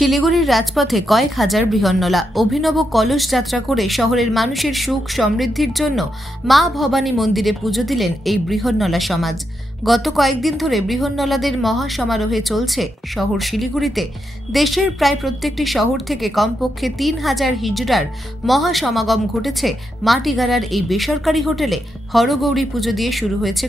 শিলিগুড়ির রাজপথে কয়েক হাজার বৃহন্নলা অভিনব কলস যাত্রা করে শহরের মানুষের সুখ সমৃদ্ধির জন্য মা ভবানী মন্দিরে পুজো দিলেন এই বৃহন্নলা সমাজ। গত কয়েকদিন ধরে বৃহন্নলাদের মহা সমারোহে চলছে শহর শিলিগুড়িতে। দেশের প্রায় প্রত্যেকটি শহর থেকে কমপক্ষে তিন হাজার হিজড়ার মহাসমাগম ঘটেছে মাটিগাড়ার এই বেসরকারি হোটেলে। হরগৌরী পুজো দিয়ে শুরু হয়েছে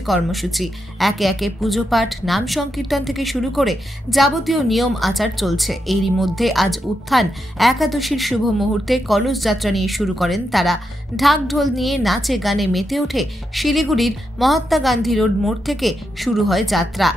কর্মসূচি। একে একে পুজো পাঠ, নাম সংকীর্তন থেকে শুরু করে যাবতীয় নিয়ম আচার চলছে। এরই মধ্যে আজ উত্থান একাদশীর শুভ মুহূর্তে কলস যাত্রা নিয়ে শুরু করেন তারা। ঢাক ঢোল নিয়ে নাচে গানে মেতে ওঠে শিলিগুড়ির মহাত্মা গান্ধী রোড মোড় থেকে শুরু হয় যাত্রা।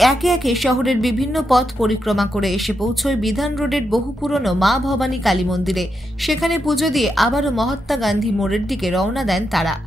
একে একে শহরের বিভিন্ন পথ পরিক্রমা করে এসে পৌঁছয় বিধান রোডের বহু পুরনো মা ভবানী কালী মন্দিরে। সেখানে পুজো দিয়ে আবারও মহাত্মা গান্ধী মোড়ের দিকে রওনা দেন তারা।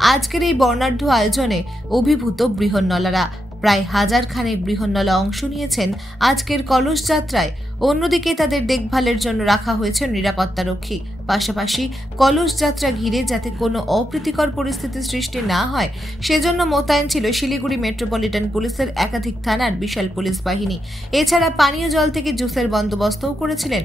আজকের এই বর্ণাঢ্য আয়োজনে অভিভূত বৃহন্নলারা। প্রায় হাজার খানেক বৃহন্নলা অংশ নিয়েছেন আজকের কলস যাত্রায়। অন্যদিকে তাদের দেখভালের জন্য রাখা হয়েছে নিরাপত্তারক্ষী। পাশাপাশি কলস যাত্রা ঘিরে যাতে কোনো অপ্রীতিকর পরিস্থিতি সৃষ্টি না হয়, সেজন্য মোতায়েন ছিল শিলিগুড়ি মেট্রোপলিটন পুলিশের একাধিক থানার বিশাল পুলিশ বাহিনী। এছাড়া পানীয় জল থেকে জুসের বন্দোবস্তও করেছিলেন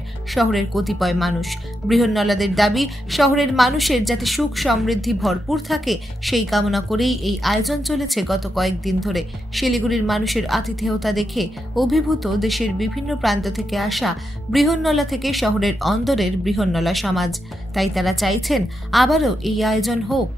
শহরের কতিপয় মানুষ। বৃহন্নলাদের দাবি, শহরের মানুষের যাতে সুখ সমৃদ্ধি ভরপুর থাকে, সেই কামনা করেই এই আয়োজন চলেছে গত কয়েকদিন ধরে। শিলিগুড়ির মানুষের আতিথেয়তা দেখে অভিভূত দেশের বিভিন্ন প্রান্ত থেকে আসা বৃহন্নলা থেকে শহরের অন্দরের বৃহন্নলা সমাজ। তাই তারা চাইছেন আবারও এই আয়োজন হোক।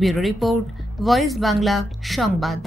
ব্যুরো রিপোর্ট, ভয়েস বাংলা, সংবাদ।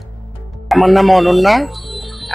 আমার নাম অনন্যা।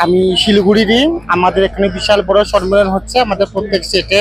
আমি শিলিগুড়িরই আমাদের এখানে বিশাল বড় সম্মেলন হচ্ছে। আমাদের প্রত্যেক সেটে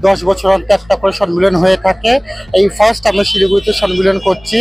দশ বছর অন্তর একটা করে সম্মেলন হয়ে থাকে। এই ফার্স্ট আমরা শিলিগুড়িতে সম্মেলন করছি।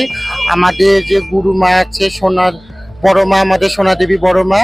আমাদের যে গুরু মা আছে, সোনার বড় মা, আমাদের সোনা দেবী বড় মা,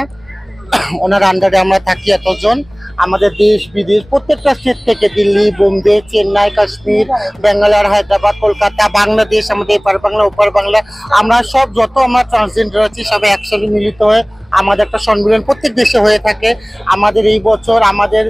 ওনার আন্ডারে আমরা থাকি এতজন। আমাদের দেশ, বিদেশ, প্রত্যেকটা স্টেট থেকে দিল্লি, বোম্বে, চেন্নাই, কাশ্মীর ব্যাঙ্গালোর হায়দ্রাবাদ, কলকাতা, বাংলাদেশ, আমাদের এপার বাংলা ওপার বাংলা, আমরা সব যত আমরা ট্রান্সজেন্ডার আছি সবাই একসাথে মিলিত হয়ে আমাদের একটা সম্মেলন প্রত্যেক দেশে হয়ে থাকে। আমাদের এই বছর আমাদের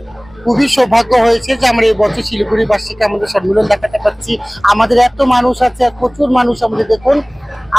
খুবই সৌভাগ্য হয়েছে যে আমরা এই বছর শিলিগুড়িবাসীকে আমাদের সম্মেলন দেখাতে পারছি। আমাদের এত মানুষ আছে, প্রচুর মানুষ আমাদের দেখুন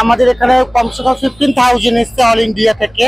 আমাদের এখানে কমসে কম ফিফটিন থাউজেন্ড এসছে অল ইন্ডিয়া থেকে।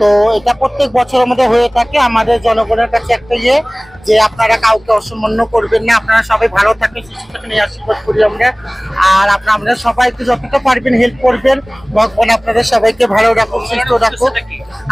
তো এটা প্রত্যেক বছর আমাদের হয়ে থাকে। আমাদের জনগণের কাছে একটা ইয়ে যে আপনারা কাউকে অসম্মান্য করবেন না। আপনারা সবাই ভালো থাকবেন সুস্থ থাকেন এই আশীর্বাদ করি আমরা। আর আপনারা আপনারা সবাইকে যতটা পারবেন হেল্প করবেন। ভগবান আপনাদের সবাইকে ভালো রাখুন সুস্থ রাখুন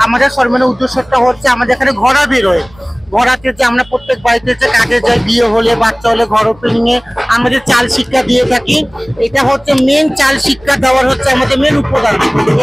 আমাদের সর্বনের উদ্দেশ্যটা হচ্ছে আমাদের এখানে ঘোড়া বেরোয়। ঘোড়াতে যে আমরা প্রত্যেক বাড়িতে যে কাজে যাই, বিয়ে হলে, বাচ্চা হলে, ঘর ওপেনিং এ আমাদের চাল শিক্ষা দিয়ে থাকি, এটা হচ্ছে মেন চাল শিক্ষা দেওয়ার হচ্ছে আমাদের মেন উপাদান।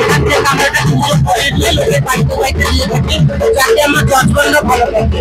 এখান থেকে আমরা একটা সুযোগ করে নিয়ে লোকের বাড়িতে বাড়িতে দিয়ে থাকি, যাতে আমার জজবানরা ভালো থাকে।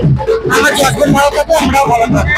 আমার জজবান ভালো থাকে, আমরাও ভালো থাকব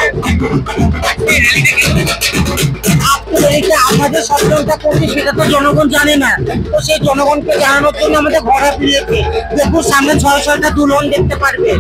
আমাদের সচেতনতা করছি সেটা তো জনগণ জানে না। তো সেই জনগণকে জানানোর জন্য আমাদের ঘোড়া ফিরিয়েছে দেখুন, সামনে ছয় ছয়টা দুলন দেখতে পারবে।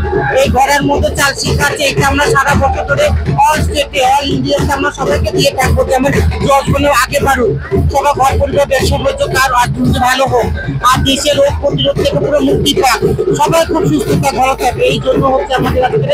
এই ঘরের মধ্যে চাল আছে, এটা আমরা সারা বছর ধরে অল স্টেটে অল ইন্ডিয়াতে আমরা সবাইকে দিয়ে থাকব যে যেমন জজবনে আগে বাড়ুক। সবাই ঘর পরিবার বেশ সৌন্দর্য কার, আর দ্রুত ভালো হোক। আর দেশের রোগ প্রতিরোধ থেকে পুরো মুক্তি পাক। সবাই খুব সুস্থতা ভালো থাকবে এই জন্য হচ্ছে আমাদের আজকে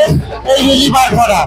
এই রিলিভার করা।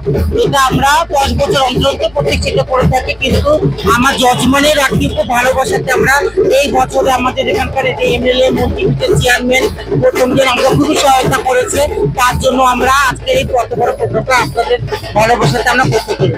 এটা আমরা দশ বছর অন্তর প্রত্যেক সেটা করে থাকি, কিন্তু আমার জজমানের রাখি খুব ভালোবাসাতে আমরা এই বছরে আমাদের এখানকার এমএলএ মন্ত্রীদের চেয়ারম্যান প্রথমদের আমরা খুবই সহায়তা করেছে। তার জন্য আমরা আজকে এই কত বড় প্রোগ্রামটা আপনাদের ভালোবাসাতে আমরা করতে পারি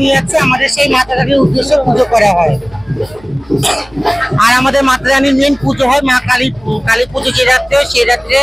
নিয়ে যাচ্ছে আমাদের সেই মাথাটাকে উদ্দেশ্যে পুজো করা হয়। আর আমাদের মাতা রানীর মেন পুজো হয় মা কালী কালী পুজো যে রাত্রে হয় সেই রাত্রে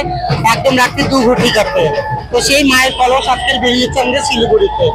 একদম রাত্রে দু ঘটি কাটে। তো সেই মায়ের কলস আজকে বেরিয়েছে আমাদের শিলিগুড়িতে।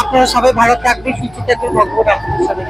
আপনারা সবাই ভালো থাকবেন, সুস্থ থাকবেন, ভগবান আপনাদের সাথে